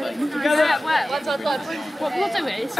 Yeah, where? Let's, let's, let's. What we'll do is.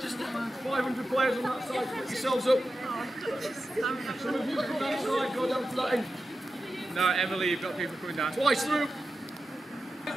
Just uh, 500 players on that side, put yourselves up. Some of you come that side, go down to that end. No, Emily, you've got people coming down. Twice through.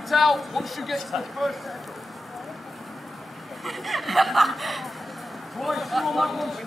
Towel, once you get to the first. Twice one.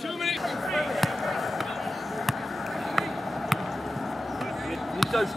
Two minutes. Need those.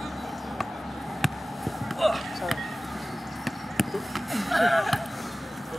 Not sure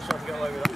I can get away with that.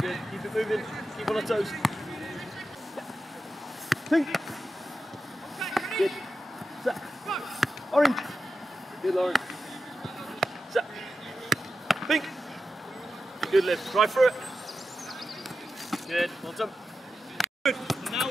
Good, keep it moving, keep on the toes. Think. Good. Set. Orange. Good, Lauren. Set. Pink. Good, Liv. Drive through it. Good, well done. Good. Now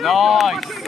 Nice. Good,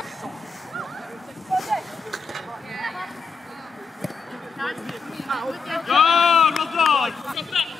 well done.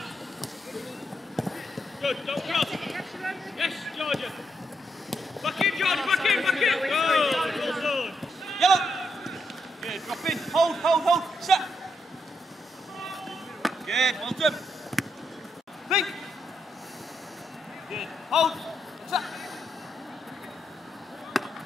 Good, don't cross. Yes, Georgia. Back in, Georgia, back in, back in. Good, well. Yellow. Good, drop in. Hold, hold, hold. Set. Good, well done. Pink. Good. Hold. Set.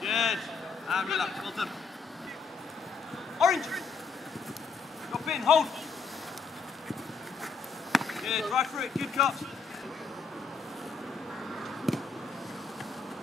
Good. And relax, well done. Orange. Drop in, hold. Good, right through it, good cut.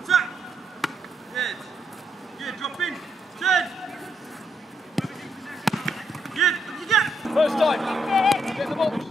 Set. Good. Good, drop in. Ten. Good, you get. First time. Get the box.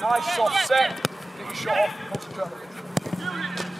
Nice soft set. Get your shot off. Concentrate.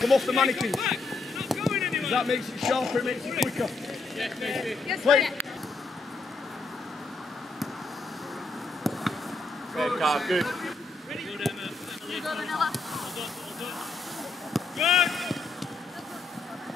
Come off the mannequin. Not going anywhere. That makes it sharper, it makes it quicker. Yes, yes, yes. Play. Good, Carl, good. Good, Emma. Good.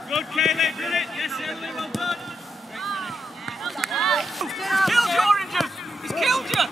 Good, Kaylee, did it. Yes, Emily, well done. Killed you, oranges! He's killed you!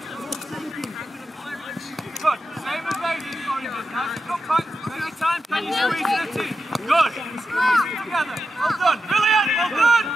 Good. Same as ladies, oranges. Nice and compact. Take your time. Can you squeeze in a team? Good. Squeeze it together. Well done. Brilliant. Well done.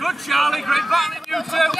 Good, Charlie. Great battling, you two.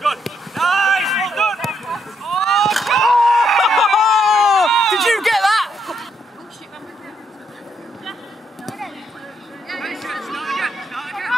Good. Nice. Well done. Oh, Did you get that? Start again, start again.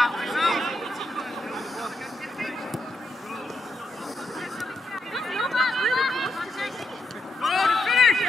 Good, finish.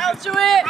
Out to it!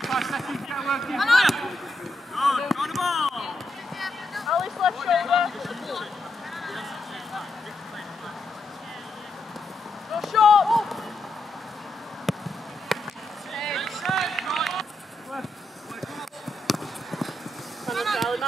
Five seconds, get working. Anna! Good, on the ball. Alice left shoulder. Go short! Charlie, man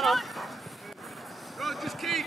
off. Good, just keep.